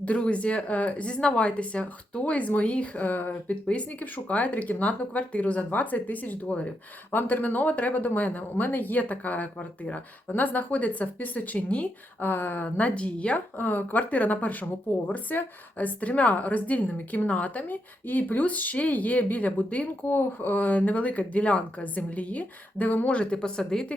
Друзі, е, зізнавайтеся, хто із моїх е, підписників шукає трикімнатну квартиру за 20 тисяч доларів. Вам терміново треба до мене. У мене є така квартира. Вона знаходиться в Пісочині, е, Надія. Квартира на першому поверсі з трьома роздільними кімнатами. І плюс ще є біля будинку невелика ділянка землі, де ви можете посадити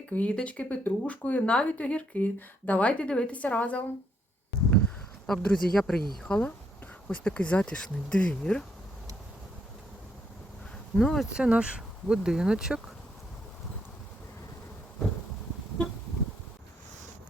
квіточки, петрушку і навіть огірки. Давайте дивитися разом. Так, друзі, я приїхала. Ось такий затишний двір. Ну, ось це наш будиночок.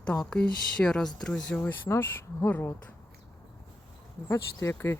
Так, і ще раз, друзі, ось наш город. Бачите, який,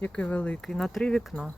який великий, на три вікна.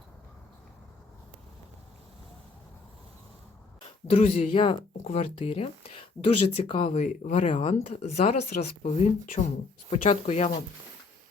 Друзі, я у квартирі. Дуже цікавий варіант. Зараз розповім чому. Спочатку я вам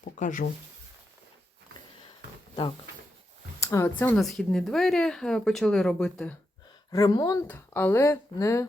покажу. Так, це у нас східні двері. Е, Почали робити ремонт, але не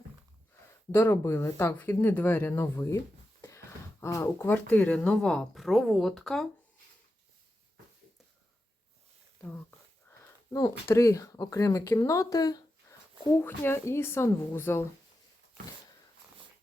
доробили. Так, вхідні двері нові. У квартирі нова проводка. Так. Ну, три окремі кімнати, кухня і санвузол.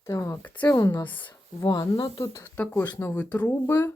Так, це у нас ванна. Тут також нові труби,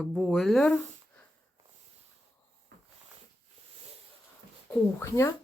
бойлер, кухня.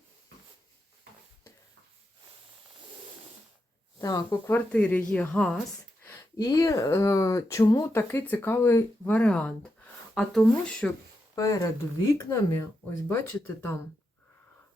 Так, у квартирі є газ. І е, чому такий цікавий варіант? А тому, що перед вікнами, ось бачите, там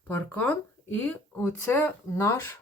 паркан, і оце наш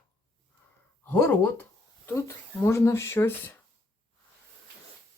город. Тут можна щось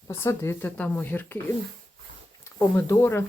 посадити, там огірки, помидори,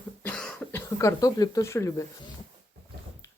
картоплю, хто що любить.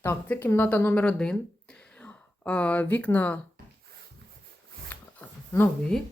Так, це кімната номер один. Вікна нові.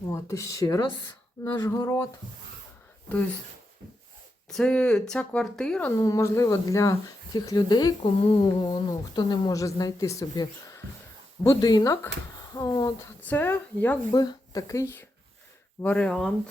От, і ще раз наш город. Тобто, це, ця квартира, ну, можливо, для тих людей, кому ну, хто не може знайти собі будинок. От, це якби такий варіант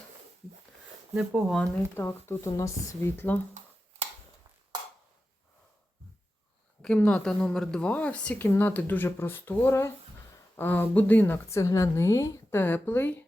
непоганий. Так, тут у нас світло. Кімната номер 2. Всі кімнати дуже простори. Будинок цегляний, теплий.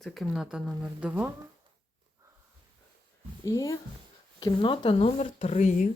Це кімната номер 2. І кімната номер 3.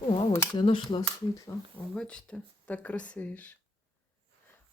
О, ось я знайшла світло. О, бачите, так красивіше.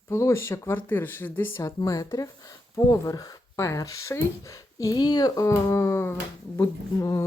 Площа квартири 60 метрів, поверх перший і е, е,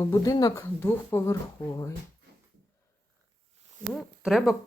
будинок двохповерховий. Ну, треба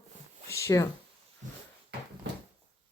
ще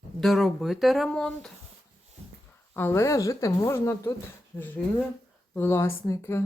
доробити ремонт, але жити можна тут жили власники.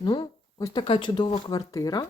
Ну, ось така чудова квартира.